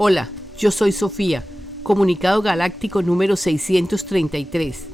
Hola, yo soy Sofía, comunicado galáctico número 633.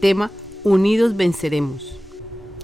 Tema, Unidos venceremos.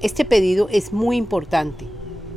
Este pedido es muy importante,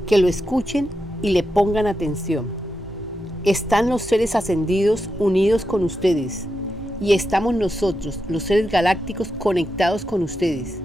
que lo escuchen y le pongan atención. Están los seres ascendidos unidos con ustedes y estamos nosotros, los seres galácticos, conectados con ustedes.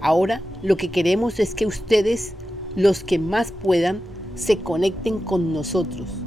Ahora lo que queremos es que ustedes, los que más puedan, se conecten con nosotros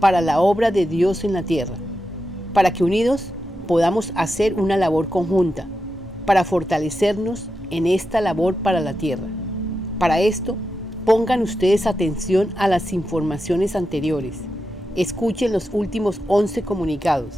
para la obra de Dios en la tierra, para que unidos podamos hacer una labor conjunta, para fortalecernos en esta labor para la tierra. Para esto, pongan ustedes atención a las informaciones anteriores. Escuchen los últimos 11 comunicados.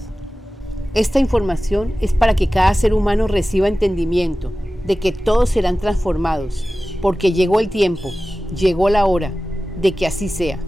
Esta información es para que cada ser humano reciba entendimiento de que todos serán transformados, porque llegó el tiempo, llegó la hora de que así sea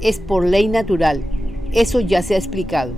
es por ley natural. Eso ya se ha explicado.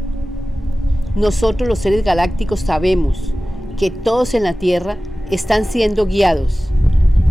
Nosotros los seres galácticos sabemos que todos en la Tierra están siendo guiados,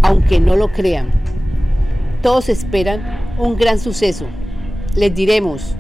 aunque no lo crean. Todos esperan un gran suceso. Les diremos,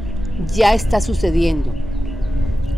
ya está sucediendo.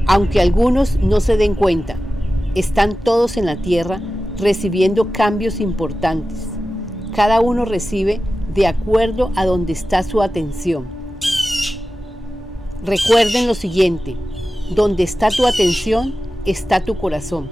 Aunque algunos no se den cuenta, están todos en la Tierra recibiendo cambios importantes. Cada uno recibe de acuerdo a donde está su atención. Recuerden lo siguiente, donde está tu atención, está tu corazón.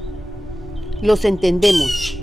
Los entendemos.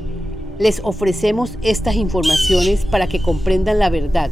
Les ofrecemos estas informaciones para que comprendan la verdad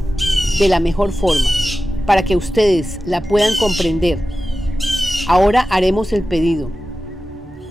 de la mejor forma, para que ustedes la puedan comprender. Ahora haremos el pedido.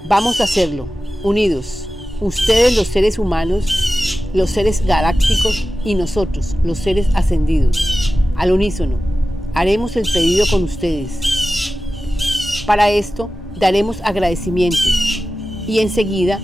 Vamos a hacerlo, unidos. Ustedes los seres humanos, los seres galácticos y nosotros, los seres ascendidos, al unísono haremos el pedido con ustedes. Para esto daremos agradecimientos y enseguida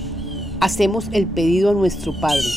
hacemos el pedido a nuestro Padre.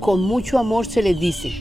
Con mucho amor se les dice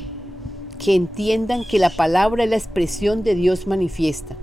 que entiendan que la palabra es la expresión de Dios manifiesta.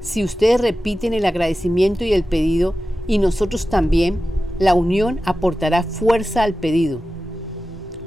Si ustedes repiten el agradecimiento y el pedido, y nosotros también, la unión aportará fuerza al pedido,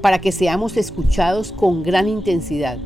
para que seamos escuchados con gran intensidad.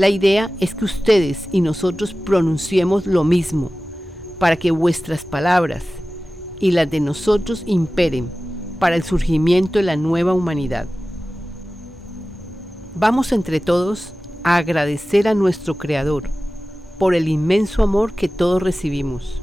La idea es que ustedes y nosotros pronunciemos lo mismo para que vuestras palabras y las de nosotros imperen para el surgimiento de la nueva humanidad. Vamos entre todos a agradecer a nuestro Creador por el inmenso amor que todos recibimos.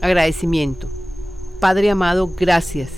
Agradecimiento. Padre amado, gracias,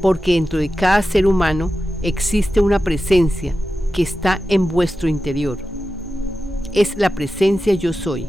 porque dentro de cada ser humano existe una presencia que está en vuestro interior. Es la presencia yo soy.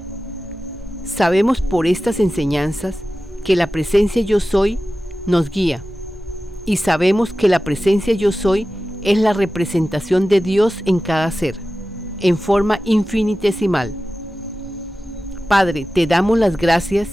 Sabemos por estas enseñanzas que la presencia yo soy nos guía y sabemos que la presencia yo soy es la representación de Dios en cada ser, en forma infinitesimal. Padre, te damos las gracias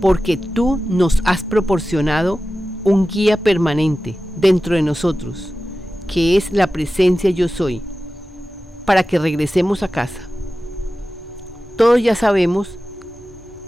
porque tú nos has proporcionado un guía permanente dentro de nosotros que es la presencia yo soy, para que regresemos a casa. Todos ya sabemos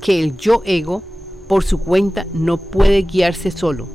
que el yo ego por su cuenta no puede guiarse solo,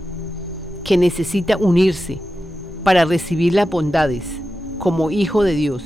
que necesita unirse para recibir las bondades como hijo de Dios.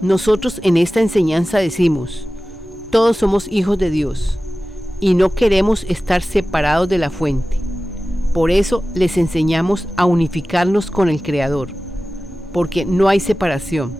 Nosotros en esta enseñanza decimos, todos somos hijos de Dios y no queremos estar separados de la fuente. Por eso les enseñamos a unificarnos con el Creador, porque no hay separación.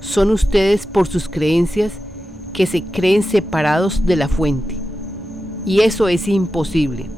Son ustedes por sus creencias que se creen separados de la fuente. Y eso es imposible.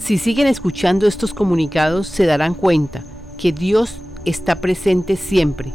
Si siguen escuchando estos comunicados se darán cuenta que Dios está presente siempre.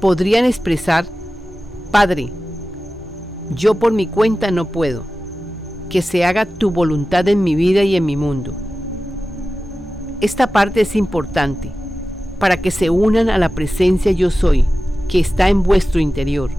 Podrían expresar, Padre, yo por mi cuenta no puedo que se haga tu voluntad en mi vida y en mi mundo. Esta parte es importante para que se unan a la presencia yo soy que está en vuestro interior.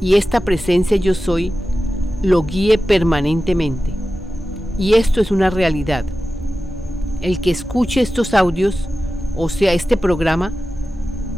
Y esta presencia yo soy lo guíe permanentemente. Y esto es una realidad. El que escuche estos audios, o sea, este programa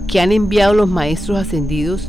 que han enviado los maestros ascendidos,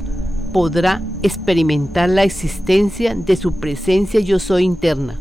podrá experimentar la existencia de su presencia yo soy interna.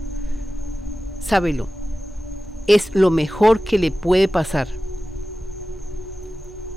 Sábelo, es lo mejor que le puede pasar.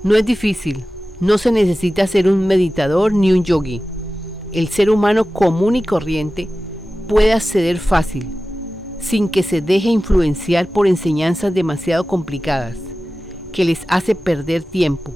No es difícil, No se necesita ser un meditador ni un yogi. El ser humano común y corriente puede acceder fácil, sin que se deje influenciar por enseñanzas demasiado complicadas, que les hace perder tiempo,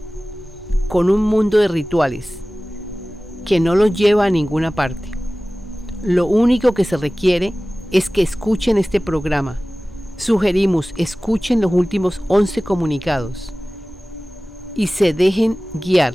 con un mundo de rituales, que no los lleva a ninguna parte. Lo único que se requiere es que escuchen este programa. Sugerimos escuchen los últimos 11 comunicados y se dejen guiar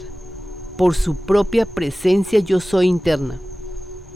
por su propia presencia yo soy interna.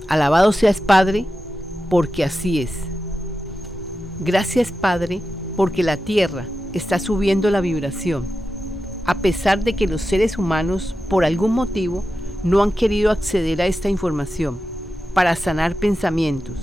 Alabado seas Padre, porque así es. Gracias Padre, porque la tierra está subiendo la vibración, a pesar de que los seres humanos, por algún motivo, no han querido acceder a esta información para sanar pensamientos.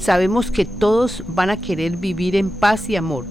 Sabemos que todos van a querer vivir en paz y amor,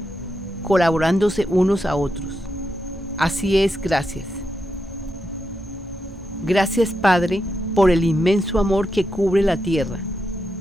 colaborándose unos a otros. Así es, gracias. Gracias Padre por el inmenso amor que cubre la tierra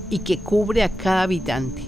y que cubre a cada habitante.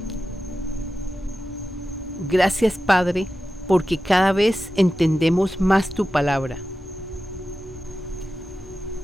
Gracias Padre porque cada vez entendemos más tu palabra.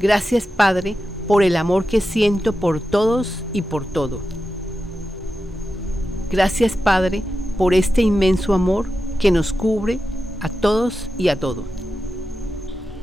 Gracias Padre por el amor que siento por todos y por todo. Gracias Padre por este inmenso amor que nos cubre a todos y a todo.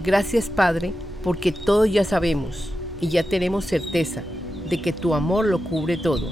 Gracias Padre, porque todo ya sabemos y ya tenemos certeza de que tu amor lo cubre todo.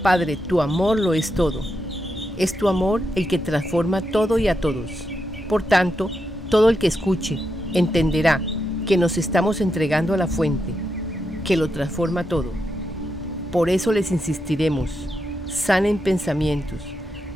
Padre, tu amor lo es todo. Es tu amor el que transforma todo y a todos. Por tanto, todo el que escuche entenderá que nos estamos entregando a la fuente, que lo transforma todo. Por eso les insistiremos, sanen pensamientos,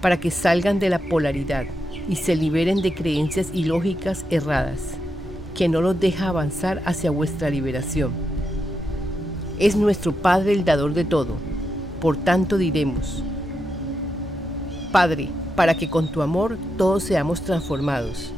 para que salgan de la polaridad y se liberen de creencias ilógicas erradas, que no los deja avanzar hacia vuestra liberación. Es nuestro Padre el dador de todo, por tanto diremos, Padre, para que con tu amor todos seamos transformados.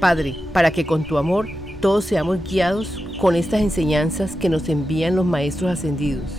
Padre, para que con tu amor todos seamos guiados con estas enseñanzas que nos envían los Maestros Ascendidos.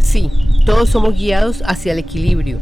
Sí, todos somos guiados hacia el equilibrio,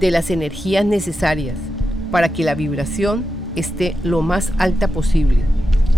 de las energías necesarias para que la vibración esté lo más alta posible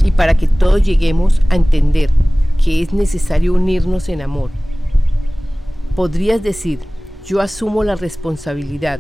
y para que todos lleguemos a entender que es necesario unirnos en amor. Podrías decir, yo asumo la responsabilidad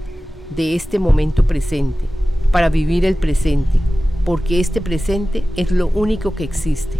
de este momento presente para vivir el presente, porque este presente es lo único que existe.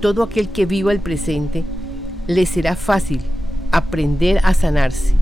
Todo aquel que viva el presente le será fácil aprender a sanarse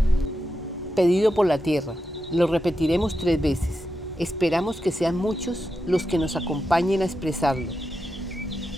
pedido por la tierra. Lo repetiremos tres veces. Esperamos que sean muchos los que nos acompañen a expresarlo.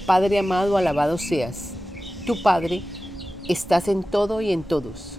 Padre amado, alabado seas. Tu Padre, estás en todo y en todos.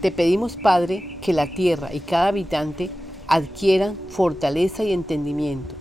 Te pedimos, Padre, que la tierra y cada habitante adquieran fortaleza y entendimiento.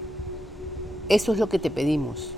Eso es lo que te pedimos.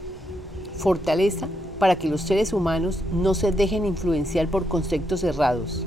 Fortaleza para que los seres humanos no se dejen influenciar por conceptos errados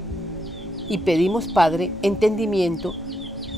y pedimos, Padre, entendimiento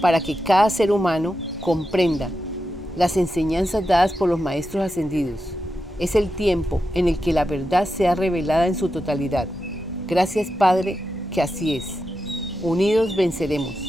para que cada ser humano comprenda las enseñanzas dadas por los Maestros Ascendidos. Es el tiempo en el que la verdad sea revelada en su totalidad. Gracias, Padre, que así es. Unidos venceremos.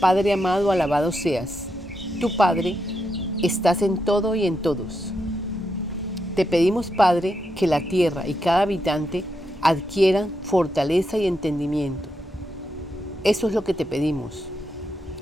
Padre amado, alabado seas. Tu Padre, estás en todo y en todos. Te pedimos, Padre, que la tierra y cada habitante adquieran fortaleza y entendimiento. Eso es lo que te pedimos.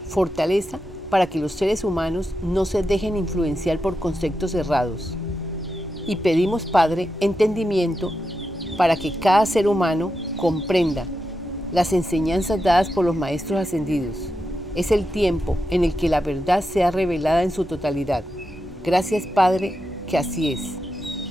Fortaleza para que los seres humanos no se dejen influenciar por conceptos errados. Y pedimos, Padre, entendimiento para que cada ser humano comprenda las enseñanzas dadas por los Maestros Ascendidos. Es el tiempo en el que la verdad sea revelada en su totalidad. Gracias, Padre, que así es.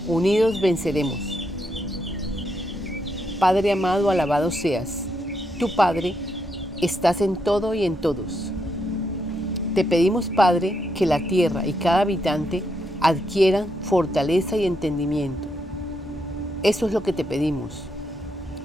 Unidos venceremos. Padre amado, alabado seas. Tu Padre, estás en todo y en todos. Te pedimos, Padre, que la tierra y cada habitante adquieran fortaleza y entendimiento. Eso es lo que te pedimos.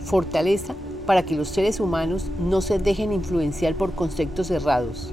Fortaleza para que los seres humanos no se dejen influenciar por conceptos errados.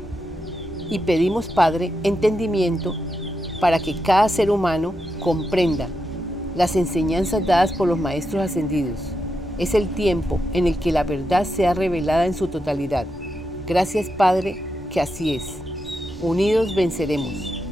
Y pedimos, Padre, entendimiento para que cada ser humano comprenda las enseñanzas dadas por los Maestros Ascendidos es el tiempo en el que la verdad sea revelada en su totalidad. Gracias Padre, que así es. Unidos venceremos.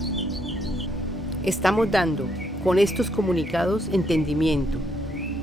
Estamos dando con estos comunicados entendimiento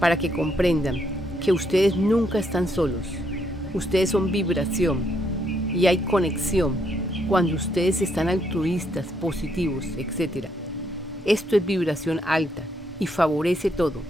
para que comprendan que ustedes nunca están solos. Ustedes son vibración y hay conexión cuando ustedes están altruistas, positivos, etc. Esto es vibración alta y favorece todo.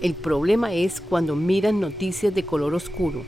El problema es cuando miran noticias de color oscuro.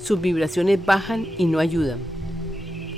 Sus vibraciones bajan y no ayudan.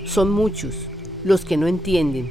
Son muchos los que no entienden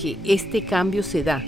que este cambio se da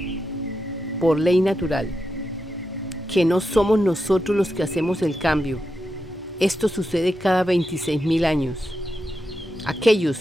por ley natural, que no somos nosotros los que hacemos el cambio. Esto sucede cada 26 mil años. Aquellos,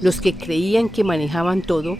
los que creían que manejaban todo,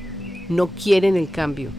no quieren el cambio.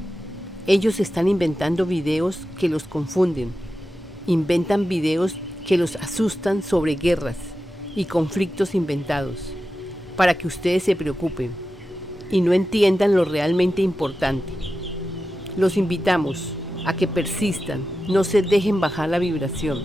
Ellos están inventando videos que los confunden. Inventan videos que los asustan sobre guerras y conflictos inventados, para que ustedes se preocupen y no entiendan lo realmente importante. Los invitamos a que persistan, no se dejen bajar la vibración,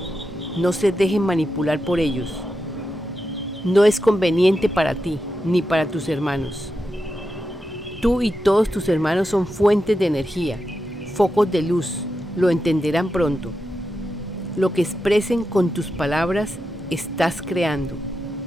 no se dejen manipular por ellos. No es conveniente para ti ni para tus hermanos. Tú y todos tus hermanos son fuentes de energía, focos de luz, lo entenderán pronto. Lo que expresen con tus palabras estás creando,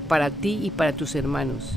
para ti y para tus hermanos.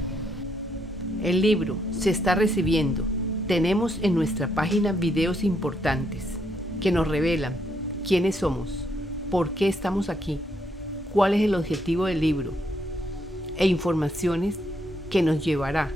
El libro se está recibiendo tenemos en nuestra página videos importantes que nos revelan quiénes somos, por qué estamos aquí, cuál es el objetivo del libro e informaciones que nos llevará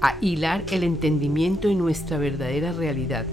a hilar el entendimiento en nuestra verdadera realidad.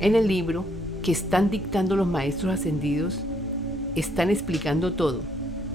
En el libro que están dictando los maestros ascendidos, están explicando todo.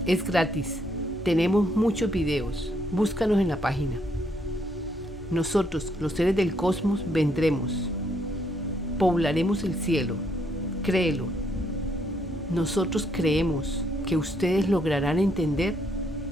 Es gratis. Tenemos muchos videos. Búscanos en la página. Nosotros, los seres del cosmos, vendremos. Poblaremos el cielo. Créelo. Nosotros creemos que ustedes lograrán entender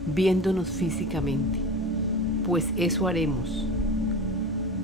viéndonos físicamente, pues eso haremos.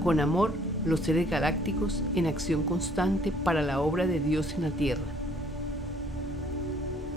Con amor, los seres galácticos en acción constante para la obra de Dios en la tierra.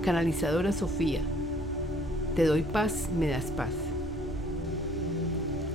Canalizadora Sofía, te doy paz, me das paz.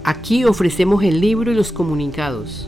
Aquí ofrecemos el libro y los comunicados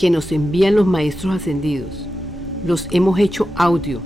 que nos envían los maestros ascendidos. Los hemos hecho audio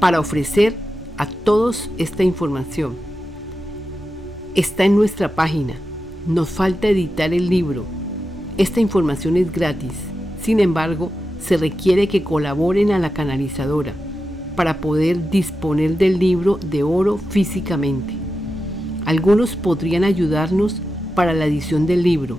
para ofrecer a todos esta información. Está en nuestra página. Nos falta editar el libro. Esta información es gratis. Sin embargo, se requiere que colaboren a la canalizadora para poder disponer del libro de oro físicamente. Algunos podrían ayudarnos para la edición del libro,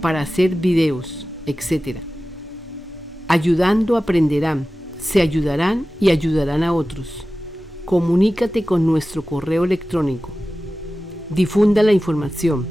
para hacer videos, etc. Ayudando aprenderán, se ayudarán y ayudarán a otros. Comunícate con nuestro correo electrónico. Difunda la información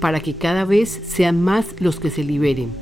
para que cada vez sean más los que se liberen.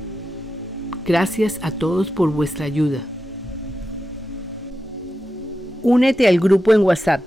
Gracias a todos por vuestra ayuda. Únete al grupo en WhatsApp.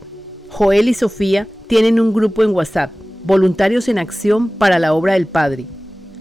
Joel y Sofía tienen un grupo en WhatsApp Voluntarios en Acción para la Obra del Padre.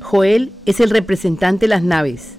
Joel es el representante de las naves.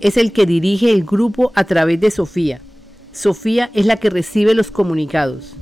Es el que dirige el grupo a través de Sofía. Sofía es la que recibe los comunicados.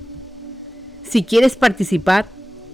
Si quieres participar,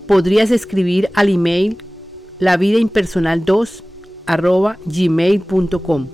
podrías escribir al email lavidaimpersonal2 gmail.com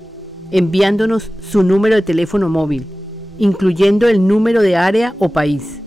enviándonos su número de teléfono móvil, incluyendo el número de área o país.